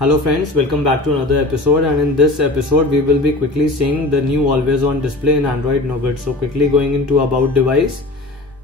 Hello friends, welcome back to another episode and in this episode we will be quickly seeing the new always on display in Android Nougat. So quickly going into about device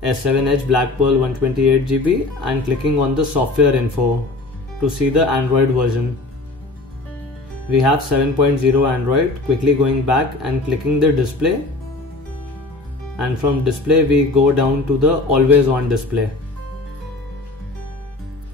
S7 Edge Black Pearl 128GB and clicking on the software info to see the Android version. We have 7.0 Android, quickly going back and clicking the display and from display we go down to the always on display.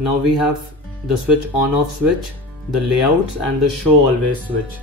Now we have the switch on off switch the layouts and the show always switch.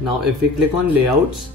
Now if we click on layouts,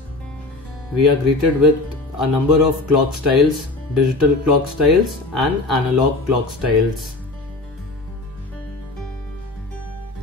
we are greeted with a number of clock styles, digital clock styles and analog clock styles.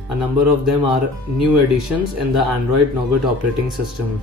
A number of them are new additions in the Android Nougat operating system.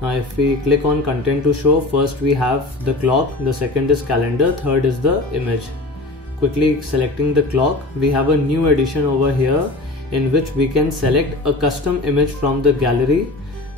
Now if we click on content to show, first we have the clock, the second is calendar, third is the image quickly selecting the clock. We have a new addition over here in which we can select a custom image from the gallery.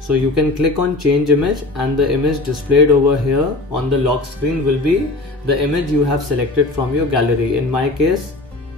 So you can click on change image and the image displayed over here on the lock screen will be the image you have selected from your gallery. In my case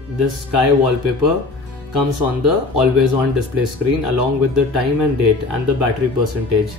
this sky wallpaper comes on the always on display screen along with the time and date and the battery percentage.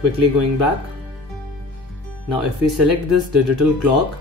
Quickly going back. Now if we select this digital clock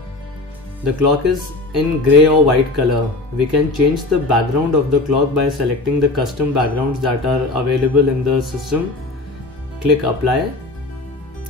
the clock is in gray or white color. We can change the background of the clock by selecting the custom backgrounds that are available in the system. Click apply.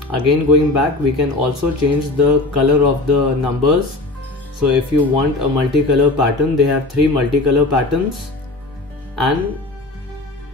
Again going back we can also change the color of the numbers. So if you want a multicolor pattern they have three multicolor patterns and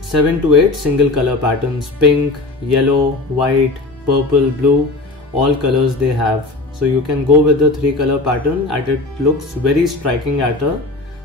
7 to 8 single color patterns pink, yellow, white, purple, blue all colors they have so you can go with the three color pattern and it looks very striking at a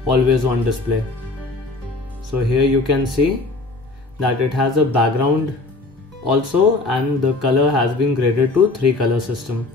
always on display. So here you can see that it has a background also and the color has been graded to three color system.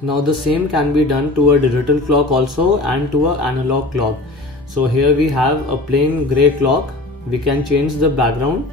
Now the same can be done to a digital clock also and to a analog clock. So here we have a plain gray clock. We can change the background.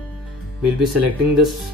We'll be selecting this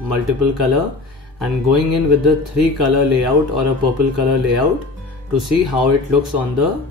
multiple color and going in with the three color layout or a purple color layout to see how it looks on the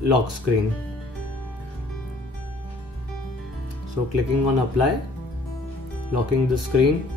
lock screen. So clicking on apply, locking the screen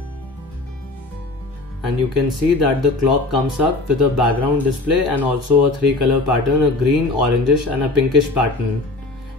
and you can see that the clock comes up with a background display and also a three color pattern a green orangish and a pinkish pattern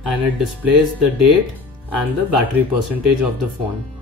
and it displays the date and the battery percentage of the phone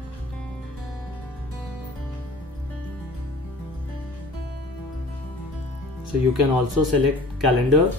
so you can also select calendar.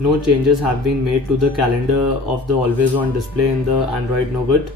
No changes have been made to the calendar of the always on display in the android nougat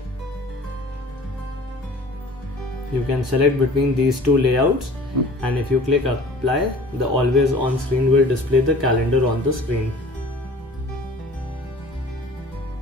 you can select between these two layouts. And if you click apply the always on screen will display the calendar on the screen.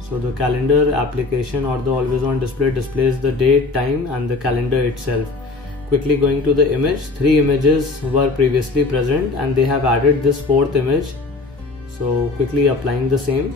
So the calendar application or the always on display displays the date time and the calendar itself quickly going to the image. Three images were previously present and they have added this fourth image. So quickly applying the same.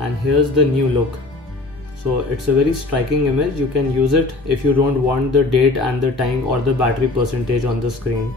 And here's the new look. So it's a very striking image. You can use it if you don't want the date and the time or the battery percentage on the screen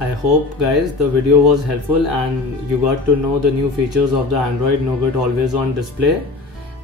I hope guys the video was helpful and you got to know the new features of the Android Nougat always on display.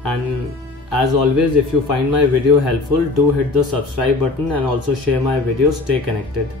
And as always if you find my video helpful do hit the subscribe button and also share my video stay connected